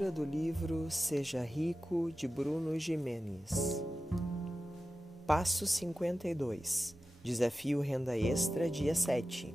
Leitura do livro Seja Rico de Bruno Jimenez. Passo 52. Desafio Renda Extra, dia 7.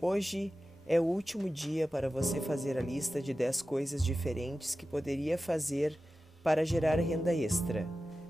Hoje é o último dia para você fazer a lista de 10 coisas diferentes que poderia fazer para gerar renda extra.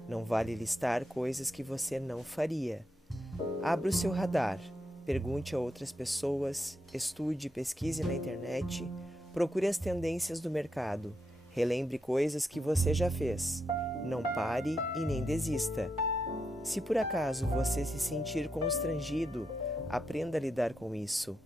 Não vale listar coisas que você não faria. Abra o seu radar, pergunte a outras pessoas, estude, pesquise na internet Procure as tendências do mercado. Relembre coisas que você já fez. Não pare e nem desista. Se por acaso você se sentir constrangido, aprenda a lidar com isso.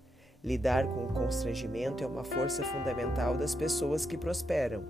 Lidar com o constrangimento é uma força fundamental das pessoas que prosperam.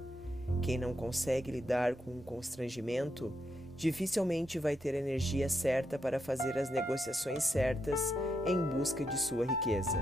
Quem não consegue lidar com o constrangimento dificilmente vai ter a energia certa para fazer as negociações certas em busca de sua riqueza.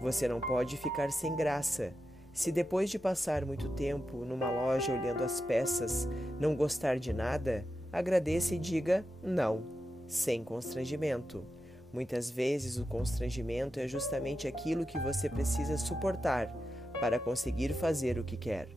Você não pode ficar sem graça. Se depois de passar muito tempo numa loja olhando as peças não gostar de nada, agradeça e diga não, sem constrangimento. Muitas vezes o constrangimento é justamente aquilo que você precisa suportar para conseguir fazer o que quer.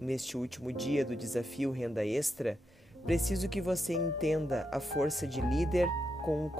Neste último dia do desafio Renda Extra, preciso que você entenda a força de líder com o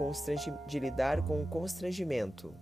de lidar com o constrangimento.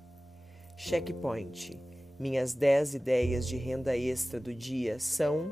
Checkpoint. Minhas 10 ideias de renda extra do dia são: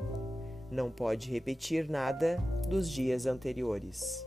não pode repetir nada dos dias anteriores.